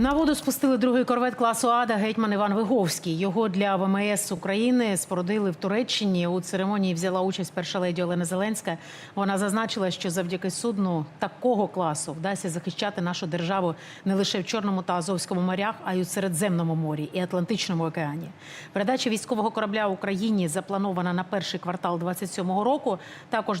На воду спустили другий корвет класу Ада гетьман Іван Виговський. Його для ВМС України спорудили в Туреччині. У церемонії взяла участь перша леді Олена Зеленська. Вона зазначила, що завдяки судну такого класу вдасться захищати нашу державу не лише в Чорному та Азовському морях, а й у Середземному морі і Атлантичному океані. Передача військового корабля Україні запланована на перший квартал 27-го року. Також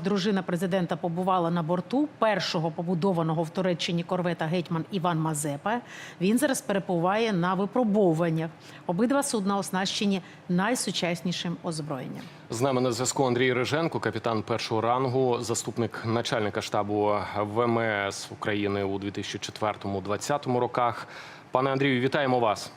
дружина президента побувала на борту першого побудованого в Туреччині корвета гетьман Іван Мазепа. Він зараз перебуває на випробовуваннях. Обидва судна оснащені найсучаснішим озброєнням. З нами на зв'язку Андрій Риженко, капітан першого рангу, заступник начальника штабу ВМС України у 2004-2020 роках. Пане Андрію, вітаємо вас.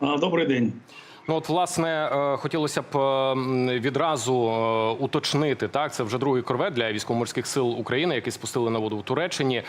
Добрий день. Ну от власне е, хотілося б е, відразу е, уточнити так. Це вже другий корвет для військово-морських сил України, який спустили на воду в Туреччині.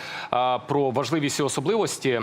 Про важливість і особливості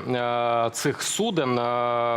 цих суден.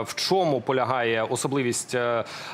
В чому полягає особливість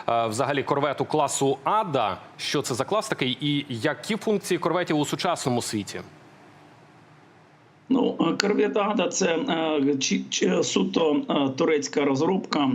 взагалі корвету класу Ада? Що це за клас такий, і які функції корветів у сучасному світі? Ну, корвет Ада це суто турецька розробка.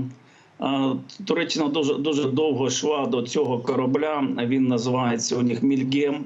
Туреччина дуже дуже довго йшла до цього корабля. Він називається у них Мільгем.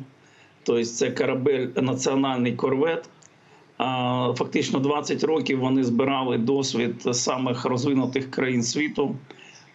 Тобто це корабель національний корвет. Фактично 20 років вони збирали досвід самих розвинутих країн світу.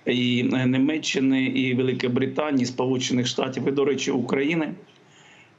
І Німеччини, і Великобританії, Сполучених Штатів, і, до речі, України.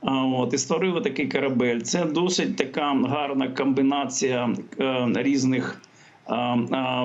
От, і створили такий корабель. Це досить така гарна комбінація е, різних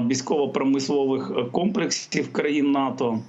військово-промислових комплексів країн НАТО.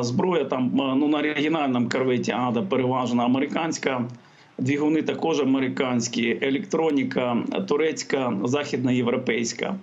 Зброя там е, ну, на оригінальному корветі Ада переважно американська. Двигуни також американські, електроніка турецька, західноєвропейська.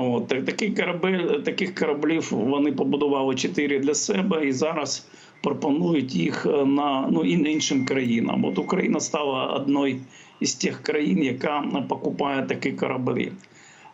От такий корабель, таких кораблів вони побудували чотири для себе і зараз пропонують їх е, на ну і іншим країнам. От Україна стала одною із тих країн, яка покупає такі кораблі.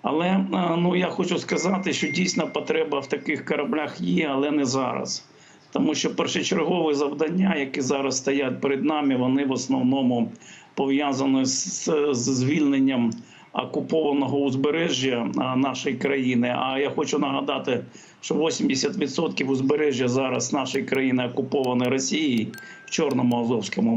Але е, ну я хочу сказати, що дійсно потреба в таких кораблях є, але не зараз. Тому що першочергові завдання, які зараз стоять перед нами, вони в основному пов'язані з, з звільненням окупованого узбережжя нашої країни. А я хочу нагадати, що 80% узбережжя зараз нашої країни окуповане Росією в Чорному Азовському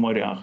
морях.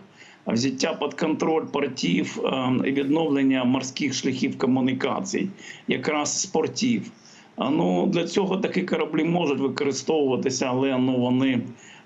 Взяття під контроль портів е, і відновлення морських шляхів комунікацій, якраз з портів. Ну для цього такі кораблі можуть використовуватися, але ну вони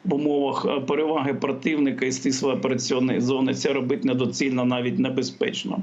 в умовах е, переваги противника і стислої операційної зони це робити недоцільно, навіть небезпечно.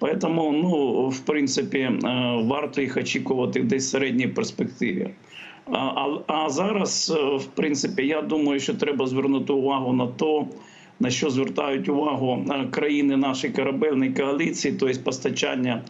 Поэтому, ну, в принципі, е, варто їх очікувати десь в середній перспективі. А, а, зараз, в принципі, я думаю, що треба звернути увагу на то, на що звертають увагу е, країни нашої корабельної коаліції, тобто постачання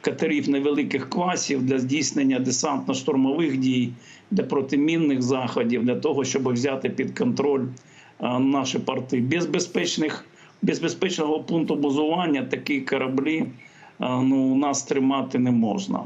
катерів невеликих класів для здійснення десантно-штурмових дій, для протимінних заходів, для того, щоб взяти під контроль е, наші порти. Без безпечних, без безпечного пункту базування такі кораблі е, ну, у нас тримати не можна.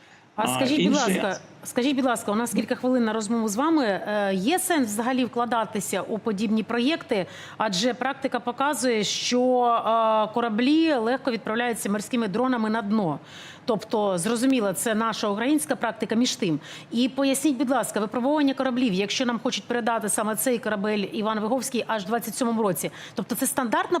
А скажіть, будь ласка, скажіть, будь ласка, у нас кілька хвилин на розмову з вами. Е, Є сенс взагалі вкладатися у подібні проєкти? Адже практика показує, що е, кораблі легко відправляються морськими дронами на дно. Тобто, зрозуміло, це наша українська практика між тим. І поясніть, будь ласка, випробування кораблів, якщо нам хочуть передати саме цей корабель Іван Виговський аж в 27-му році. Тобто, це стандартна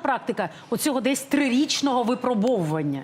практика оцього десь трирічного випробовування.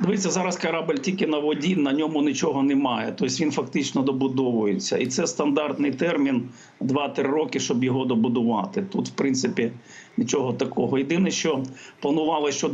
Дивіться, зараз корабль тільки на воді, на ньому нічого немає. Тобто він фактично добудовується. І це стандартний термін 2-3 роки, щоб його добудувати. Тут, в принципі, нічого такого. Єдине, що планувалося, що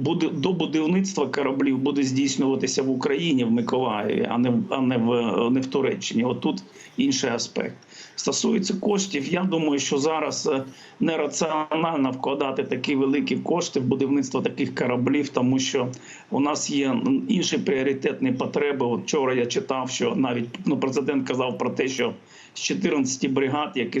до будівництва кораблів буде здійснюватися в Україні, в Миколаєві, а не в а не в не в Туреччині. Отут інший аспект. Стосується коштів, я думаю, що зараз е, нераціонально вкладати такі великі кошти в будівництво таких кораблів, тому що у нас є м, інші пріоритетні потреби. От вчора я читав, що навіть ну, президент казав про те, що з 14 бригад, які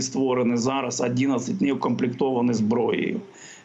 створені зараз, 11 не укомплектовані зброєю.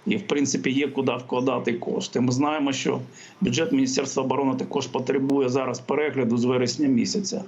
І в принципі є куди вкладати кошти. Ми знаємо, що бюджет Міністерства оборони також потребує зараз перегляду з вересня місяця.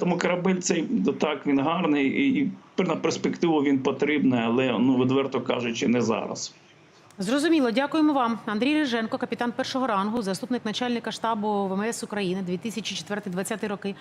Тому корабель цей так він гарний і на перспективу він потрібний, але ну відверто кажучи, не зараз. Зрозуміло, дякуємо вам. Андрій Риженко, капітан першого рангу, заступник начальника штабу ВМС України 2004-2020 роки.